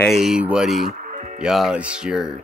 Hey, Woody. Y'all, it's your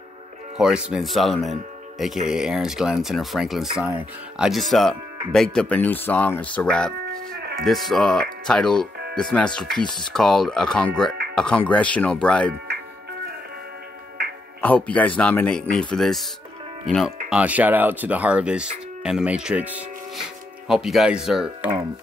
Horseman Solomon, aka Aaron's Glanton or Franklin Stein. I just uh baked up a new song. It's a rap. This uh title, this masterpiece is called a, Congre- a Congressional Bribe. I hope you guys nominate me for this. You know, uh, shout out to The Harvest and The Matrix. Hope you guys are um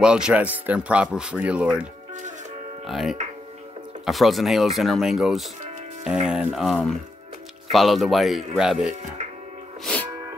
well dressed and proper for your Lord. Alright a frozen halos and our mangoes and um follow the white rabbit.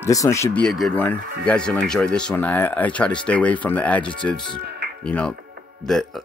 This one should be a good one. You guys will enjoy this one. I i try to stay away from the adjectives you know the uh,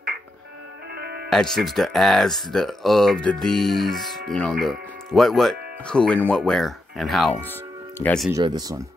adjectives the as the of the these you know the what what who and what where and hows. You guys enjoy this one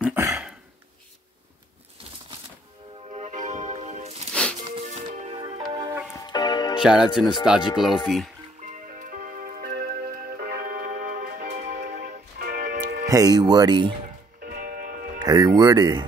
Shout out to Nostalgic Lofi. Hey Woody. Hey Woody.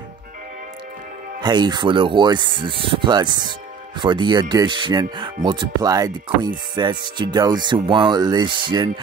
Hey for the horses plus for the addition. Multiply the queen sets to those who won't listen.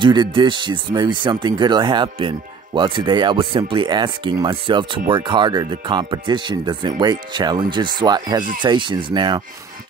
Do the dishes, maybe something good will happen. Well, today I was simply asking myself to work harder. The competition doesn't wait. Challenges swat hesitations now.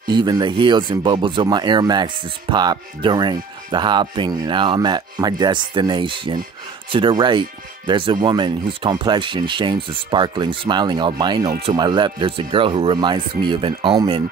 Even the heels and bubbles of my Air Maxes pop during the hopping. Now I'm at my destination. To the right, there's a woman whose complexion shames the sparkling, smiling albino. To my left, there's a girl who reminds me of an omen.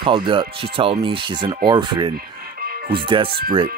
Called up, she told me she's an orphan who's desperate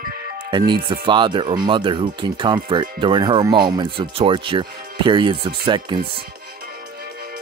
and needs a father or mother who can comfort during her moments of torture, periods of seconds.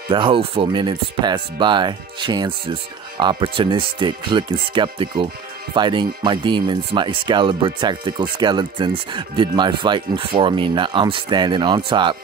The hopeful minutes pass by, chances, opportunistic, looking skeptical, fighting my demons, my Excalibur tactical skeletons did my fighting for me. Now I'm standing on top.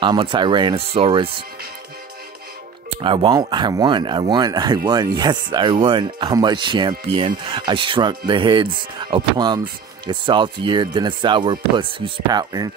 I'm a Tyrannosaurus. I won't. I won. I won. I won. Yes, I won. I'm a champion. I shrunk the heads of plums it's saltier than a sour puss who's pouting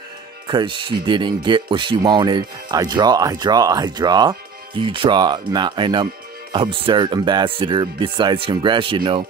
cause she didn't get what she wanted. I draw, I draw, I draw. You draw. not an I'm absurd ambassador besides congressional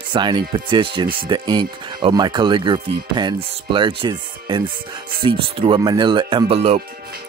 signing petitions the ink of my calligraphy pen splurges and seeps through a manila envelope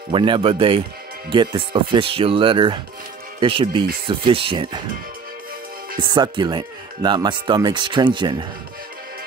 whenever they get this official letter it should be sufficient it's succulent not my stomach stringent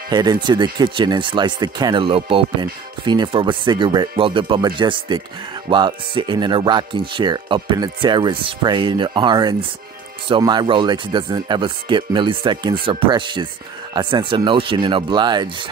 Head into the kitchen and slice the cantaloupe open, fiending for a cigarette, rolled up a majestic, while sitting in a rocking chair, up in the terrace, spraying the orange. So my Rolex doesn't ever skip milliseconds or precious. I sense a notion and obliged.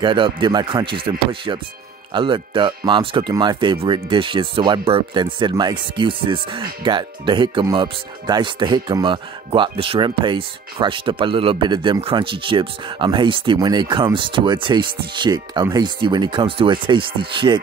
Got up, did my crunches and push-ups. I looked up, mom's cooking my favorite dishes, so I burped and said my excuses. Got the hiccups, diced the jicama, guap the shrimp paste, crushed up a little bit of them crunchy chips. I'm hasty when it comes to a tasty chick. I'm hasty when it comes to a tasty chick.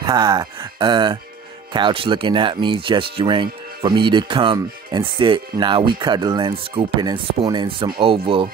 Ha, uh, couch looking at me, gesturing for me to come and sit. Now we cuddling, scooping and spooning some oval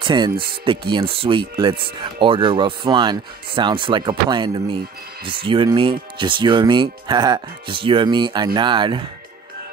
tins, sticky and sweet. Let's order a flan. Sounds like a plan to me. Just you and me? Just you and me? Just you and me? I nod.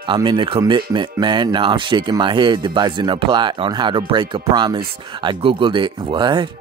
I'm in a commitment, man. Now I'm shaking my head, devising a plot on how to break a promise. I googled it. What?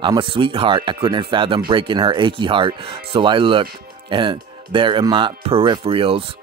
I'm a sweetheart. I couldn't fathom breaking her achy heart. So I looked, and there in my peripherals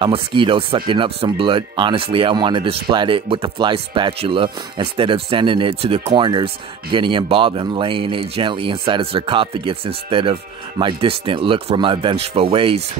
a mosquito sucking up some blood. Honestly, I wanted to splat it with the fly spatula instead of sending it to the corners, getting involved and laying it gently inside a sarcophagus instead of my distant look for my vengeful ways.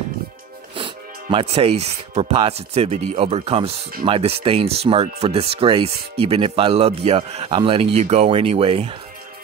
My taste for positivity overcomes my disdain smirk for disgrace. Even if I love you, I'm letting you go anyway.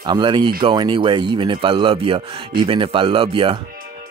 I'm letting you go anyway, even if I love you. Even if I love you.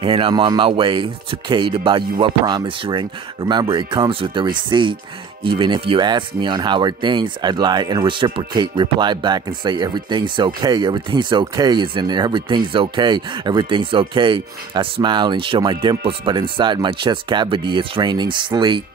And I'm on my way to Kate to buy you a promise ring. Remember, it comes with the receipt. Even if you ask me on how are things, I'd lie and reciprocate, reply back and say, everything's okay, everything's okay, isn't there? Everything's okay, everything's okay. I smile and show my dimples, but inside my chest cavity, it's raining sleet.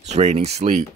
It's raining sleet.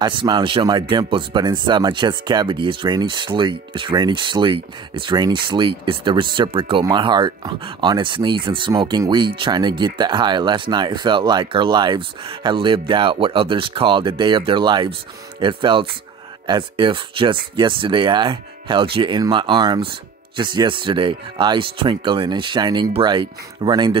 I smile and show my dimples, but inside my chest cavity, it's raining sleet. It's raining sleet. It's raining sleet. It's the reciprocal. My heart on its knees and smoking weed, trying to get that high. Last night, it felt like our lives had lived out what others call the day of their lives. It felt as if just yesterday I held you in my arms. Just yesterday, eyes twinkling and shining bright, running the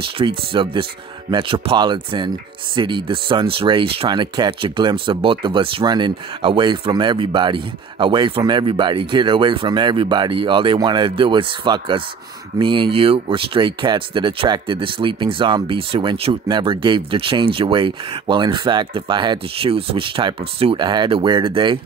streets of this metropolitan city, the sun's rays trying to catch a glimpse of both of us running away from everybody, away from everybody, get away from everybody. All they want to do is fuck us. Me and you were stray cats that attracted the sleeping zombies who in truth never gave the change away. Well, in fact, if I had to choose which type of suit I had to wear today,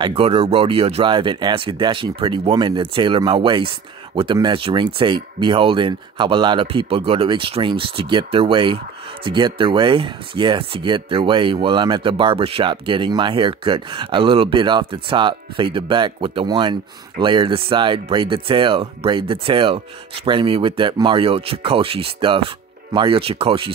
I go to a Rodeo Drive and ask a dashing pretty woman to tailor my waist with a measuring tape, beholding how a lot of people go to extremes to get their way. To get their way? Yeah, to get their way. Well, I'm at the barber shop getting my hair cut. A little bit off the top, fade the back with the one, layer the side, braid the tail, braid the tail. Spray me with that Mario Chikoshi stuff. Mario Chikoshi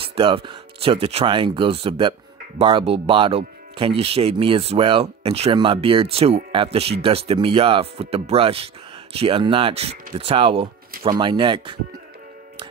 stuff. Tilt the triangles of that barbell bottle. Can you shave me as well? And trim my beard too after she dusted me off with the brush. She unnotched the towel from my neck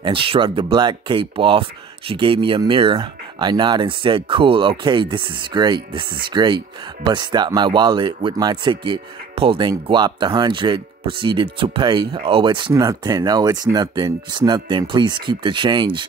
and shrugged the black cape off. She gave me a mirror. I nodded and said, cool, okay, this is great, this is great. Bust out my wallet with my ticket, pulled in guap the hundred, proceeded to pay. Oh, it's nothing, oh, it's nothing, it's nothing. Please keep the change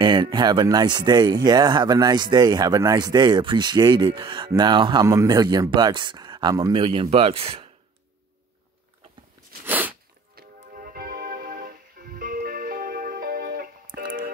and have a nice day. Yeah, have a nice day, have a nice day, appreciate it. Now I'm a million bucks, I'm a million bucks.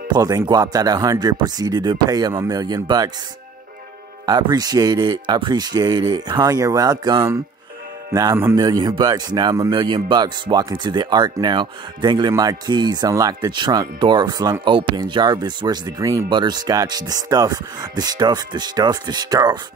Pulled in guap that a hundred, proceeded to pay him a million bucks. I appreciate it. I appreciate it. Huh, you're welcome. Now I'm a million bucks. Now I'm a million bucks. Walking to the ark now. Dangling my keys. Unlock the trunk. Door flung open. Jarvis, where's the green butterscotch? The stuff. The stuff. The stuff. The stuff.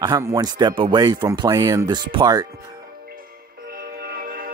I'm one step away from playing this part.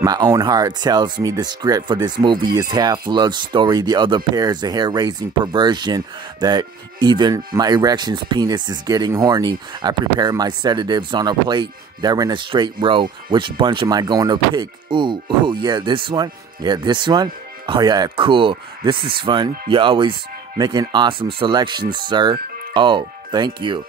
My own heart tells me the script for this movie is half love story, the other pair is a hair-raising perversion, that even my erection's penis is getting horny. I prepare my sedatives on a plate, they're in a straight row. Which bunch am I going to pick? Ooh, ooh, yeah, this one? Yeah, this one? Oh yeah, cool. This is fun. You're always making awesome selections, sir. Oh, thank you.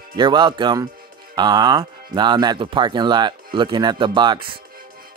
You're welcome. Uh-huh. Now I'm at the parking lot looking at the box.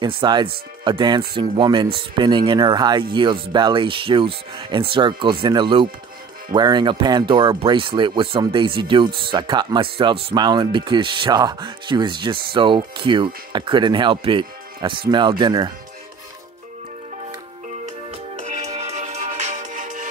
Inside's a dancing woman spinning in her high heels ballet shoes in circles in a loop, wearing a Pandora bracelet with some Daisy Dukes. I caught myself smiling because Shaw, she was just so cute. I couldn't help it. I smelled dinner.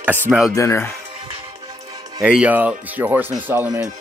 I smelled dinner. Hey y'all, it's your horseman Solomon.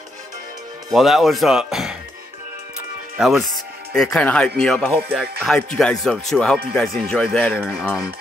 Well, that was uh, that was it kind of hyped me up. I hope that hyped you guys up too. I hope you guys enjoyed that and um,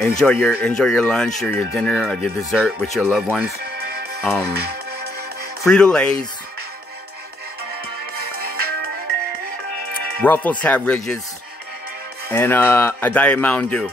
enjoy your enjoy your lunch or your dinner or your dessert with your loved ones. Um, Frito Lay's, Ruffles have ridges, and uh, a Diet Mountain Dew.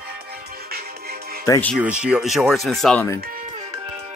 Thanks you. It's your, it's your horseman Solomon.